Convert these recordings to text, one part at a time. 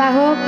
যা হোক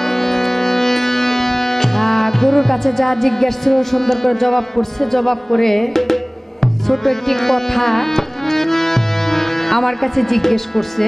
গুরুর কাছে যা জিজ্ঞেস ছিল সুন্দর করে জবাব করছে। জবাব করে ছোট একটি কথা আমার কাছে জিজ্ঞেস করছে।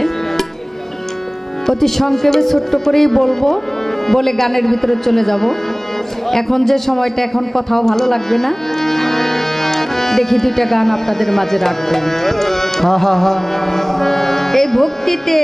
অতি সংক্ষেপে ছোট্ট করেই বলব বলে গানের ভিতরে চলে যাব। এখন যে সময়টা এখন কথাও ভালো লাগবে না। দেখি দুইটা গান আপনাদের মাঝে রাখবেন এই ভক্তিতে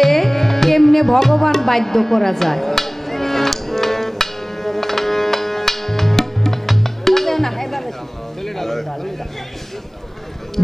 কেমনে ভগবান বাধ্য করা যায়?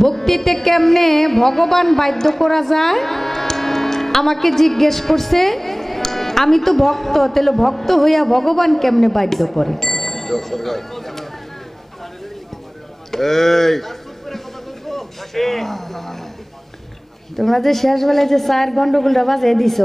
ভক্তিতে কেমনে ভগবান বাধ্য করা যায়? আমাকে জিজ্ঞেস করছে আমি তো ভক্ত তাহলে ভক্ত হইয়া ভগবান কেমনে বাধ্য করে? তোমরা যে শেষ বেলায় যে চার গন্ডগোলটা বাজাই দিছ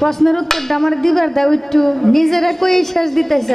প্রশ্নের উত্তরটা আমার দিবার দাও একটু নিজেরা কই শেষ দিতেছ।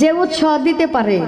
যে উৎসাহ দিতে পারে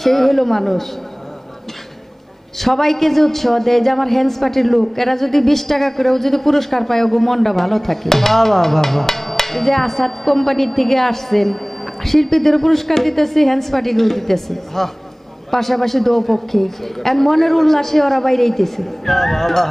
সেই হলো মানুষ। সবাইকে যে উৎসাহ দেয় যে আমার হ্যান্ডস পার্টির লোক এরা যদি বিশ টাকা করেও যদি পুরস্কার পায় ওগো মনটা ভালো থাকে। যে আসাদ কোম্পানির থেকে আসছেন শিল্পীদের পুরস্কার দিতেছে হ্যান্ডস পার্টিকেও দিতেছে। পাশাপাশি দো পক্ষে আর মনের উল্লাসে ওরা বাইরে আইতেছে। বাহ বাহ বাহ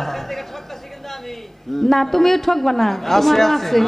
না তুমিও ঠকবা না তোমার আছে। আছে।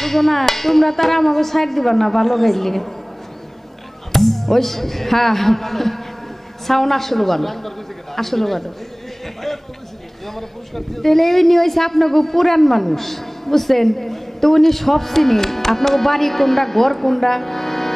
বুঝো না তোমরা তারা আমাকে সাইড দিবা না ভালো গাইলে। ওই হ্যাঁ। সাউন্ড আসলো ভালো আসলো ভালো তাহলে উনি হয়েছে আপনাকে পুরান মানুষ, বুঝছেন? তো উনি সব চিনি। আপনাকে বাড়ি কোনটা, ঘর কোনটা?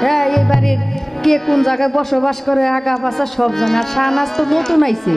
হ্যাঁ এই বাড়ির কে কোন জায়গায় বসবাস করে, আগা পাশা সব জানে। আর শাহনাজ তো নতুন আইছে।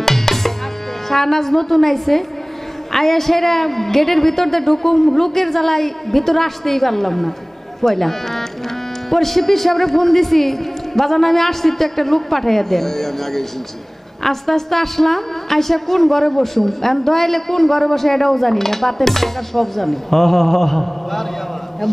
শাহনাজ নতুন আইছে। আয়া সেরা গেটের ভিতর দিয়ে ঢুকুম, লোকের জ্বালায় ভিতরে আসতেই পারলাম না, পয়লা। পরে শিপির সাহেবরে ফোন দিছি বাজান আমি আসছি তো একটা লোক পাঠাইয়া দেন। এই আমি আগে শুনছি। আস্তে আস্তে আসলাম আইসা কোন ঘরে বসুম? এখন দয়ালে কোন ঘরে বসে এটাও জানি না বাতের টাকা সব জানি। হা হা হা হা।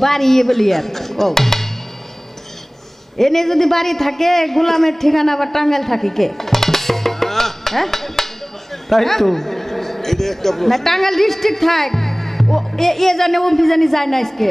বাড়ি ইয়ে বলি আর ও। এনে যদি বাড়ি থাকে গোলামের ঠিকানা বা টাঙ্গাল থাকি কে? হ্যাঁ? তাই তো। এটা একটা প্রশ্ন। না টাঙ্গাল ডিস্ট্রিক্ট থাক। ও এ জানে ওমফি জানি যায় না আজকে।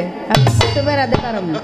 বেড়াতে পারম না।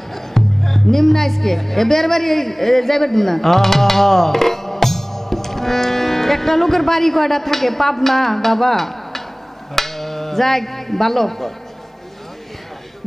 না আজকে। এ বের বাড়ি এ, না। একটা লোকের বাড়ি কয়টা থাকে? পাবনা বাবা। যাক ভালো।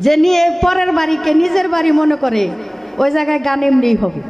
যে নিয়ে পরের বাড়িকে নিজের বাড়ি মনে করে ওই জায়গায় গান এমনি হবে।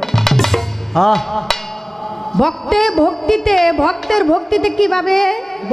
ভক্তে ভক্তিতে ভক্তের ভক্তিতে কীভাবে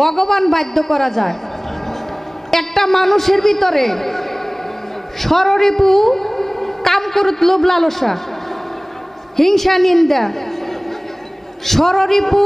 ভগবান বাধ্য করা যায়? একটা মানুষের ভিতরে সররিপু কাম করুত লোভ লালসা হিংসা নিন্দা। সররিপু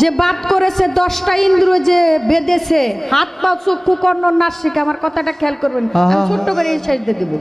যে বাদ করেছে দশটা ইন্দ্র যে বেঁধেছে হাত পা চক্ষু কর্ণ নাসিক আমার কথাটা খেয়াল করবেন। ছোট্ট করে এই সাইড দিয়ে দেবো।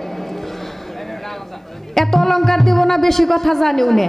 এত অলংকার দেব না বেশি কথা জানিও নে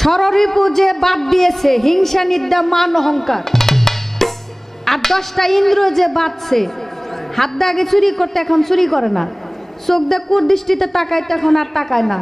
সররিপু যে বাদ দিয়েছে হিংসা নিদ্যা মান অহংকার। আর দশটা ইন্দ্র যে বাঁধছে হাত দিয়ে আগে চুরি করতে এখন চুরি করে না। চোখ দিয়ে কুর দৃষ্টিতে তাকায় তখন আর তাকায় না।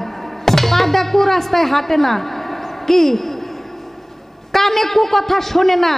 পা দিয়ে কু রাস্তায় হাঁটে না। কি? কানে কু কথা শোনে না।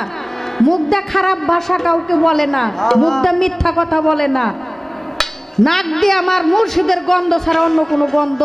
মুখ দিয়ে খারাপ ভাষা কাউকে বলে না। মুখ দিয়ে মিথ্যা কথা বলে না। নাক দিয়ে আমার মুর্শিদের গন্ধ ছাড়া অন্য কোনো গন্ধ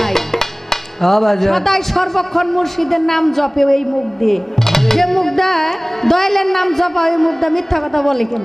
নাই। সদাই সর্বক্ষণ মুর্শিদের নাম জপে এই মুখ দিয়ে। যে দেয় দয়ালের নাম জপা ওই মুখ মিথ্যা কথা বলে কেন?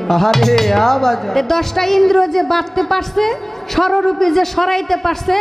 দশটা ইন্দ্র যে বাঁধতে পারছে স্বরূপে যে সরাইতে পারছে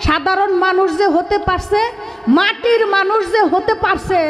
সাধারণ মানুষ যে হতে পারছে মাটির মানুষ যে হতে পারছে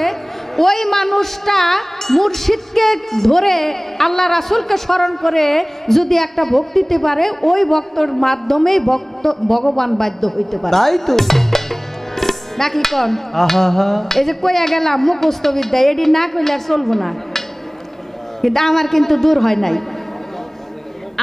ওই মানুষটা মুর্শিদকে ধরে আল্লাহ রাসুলকে স্মরণ করে যদি একটা ভক্তিতে পারে ওই ভক্তর মাধ্যমেই ভক্ত ভগবান বাধ্য হইতে পারে। তাই তো। নাকি কন এই যে কইয়া গেলাম মুখস্থ বিদ্যা এটি না কইলে আর চলবো না। কিন্তু আমার কিন্তু দূর হয় নাই।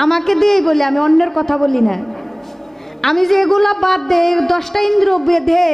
আমাকে দিয়েই বলি আমি অন্যের কথা বলি না। আমি যে এগুলা বাদ দে দশটা ইন্দ্র বেঁধে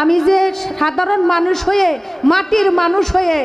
আমি যে সাধারণ মানুষ হয়ে মাটির মানুষ হয়ে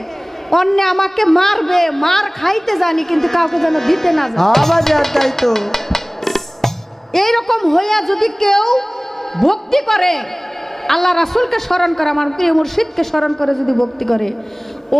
অন্য আমাকে মারবে মার খাইতে জানি কিন্তু কাউকে যেন দিতে না তাই তো। এইরকম হইয়া যদি কেউ ভক্তি করে আল্লাহ রাসুলকে স্মরণ করে আমার প্রিয় মুর্শিদকে স্মরণ করে যদি ভক্তি করে।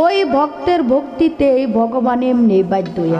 ওই ভক্তের ভক্তিতে ভগবান এমনি বাধ্য হয়ে।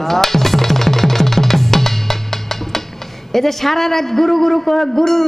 এই যে সারা রাত গুরু গুরু গুরু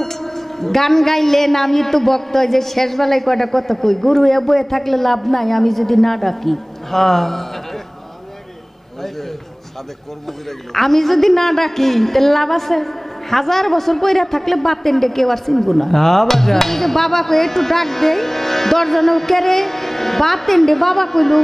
গান গাইলেন আমি তো ভক্ত হই যে শেষ বেলায় কয়টা কত কই গুরু এ বয়ে থাকলে লাভ নাই আমি যদি না ডাকি। হ্যাঁ। আমি যদি না ডাকি তাহলে লাভ আছে। হাজার বছর পইরা থাকলে বাতেন ডে কেউ আর চিনবো না। বাজান। বাবাকে একটু ডাক দেই দশজনে কেরে বাতেন ডে বাবা কইলো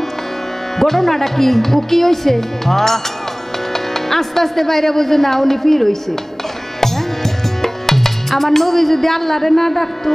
ঘটনাটা কি? ও কি হয়েছে হ্যাঁ আস্তে আস্তে বাইরে বুঝে না উনি ফির হইছে। হ্যাঁ? আমার নবী যদি আল্লাহরে না ডাকতো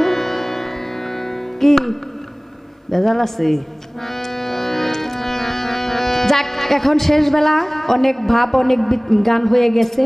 কি? বেজাল আছে। যাক এখন শেষ বেলা অনেক ভাব অনেক গান হয়ে গেছে।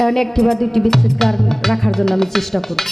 এখন একটি বা দুইটি গান রাখার জন্য আমি চেষ্টা করব।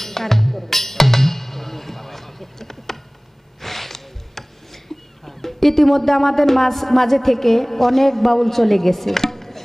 ইতিমধ্যে আমাদের মাঝ মাঝে থেকে অনেক বাউল চলে গেছে।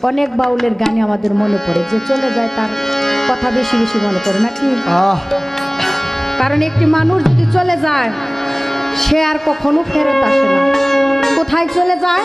অনেক বাউলের গানে আমাদের মনে পড়ে। যে চলে যায় তার কথা বেশি বেশি মনে পড়ে নাকি? কারণ একটি মানুষ যদি চলে যায় সে আর কখনো ফেরত আসে না। কোথায় চলে যায়?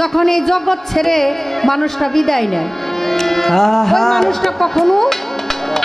যখন এই জগৎ ছেড়ে মানুষটা বিদায় নেয়। মানুষটা কখনো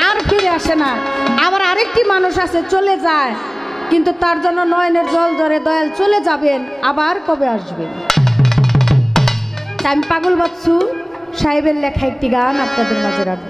আর ফিরে আসে না। আবার আরেকটি মানুষ আছে, চলে যায়। কিন্তু তার জন্য নয়নের জল ধরে দয়াল চলে যাবেন, আবার কবে আসবেন? আমি পাগল বাচ্চু সাহেবের লেখা একটি গান আপনাদের মাঝে রাখব।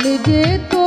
আমি যে তোমার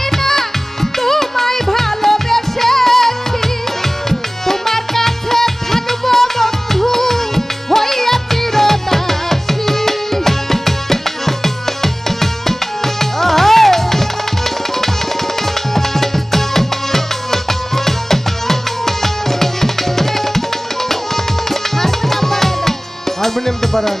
বাড়ান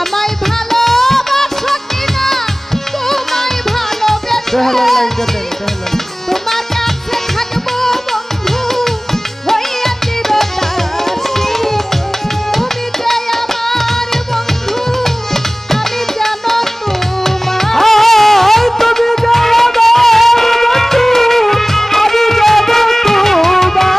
আমায় ভালোবাসো কিনা? তোমায়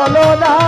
বলো না